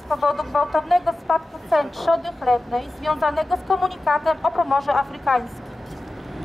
z powodu gwałtownego spadku cen trzody chlebnej związanego z komunikatem o pomorze afrykańskim.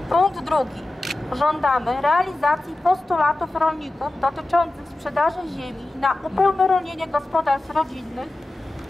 Punkt drugi. Żądamy realizacji postulatów rolników dotyczących sprzedaży ziemi na upełnienie gospodarstw rodzinnych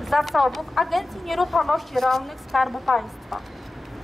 zasobów Agencji Nieruchomości Rolnych Skarbu Państwa.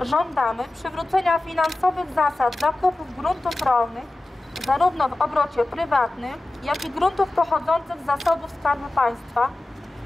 Żądamy przywrócenia finansowych zasad zakupów gruntów rolnych zarówno w obrocie prywatnym, jak i gruntów pochodzących z zasobów Skarbu Państwa,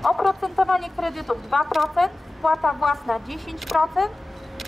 oprocentowanie kredytów 2%, płata własna 10%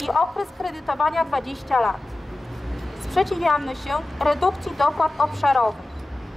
i okres kredytowania 20 lat. Sprzeciwiamy się redukcji dopłat obszarowych.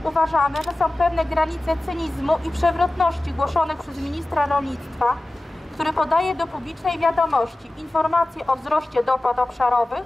Uważamy, że są pewne granice cynizmu i przewrotności głoszone przez ministra rolnictwa, który podaje do publicznej wiadomości informacje o wzroście dopłat obszarowych,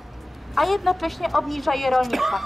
a jednocześnie obniża je rolnikom.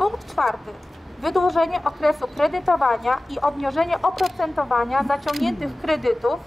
Punkt czwarty. Wydłużenie okresu kredytowania i obniżenie oprocentowania zaciągniętych kredytów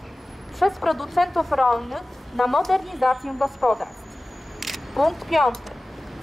przez producentów rolnych na modernizację gospodarstw. Punkt piąty.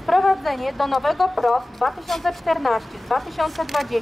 Wprowadzenie do nowego PROW 2014-2020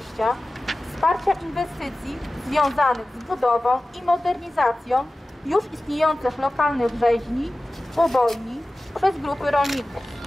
wsparcia inwestycji związanych z budową i modernizacją już istniejących lokalnych rzeźni, ubojni przez grupy rolników.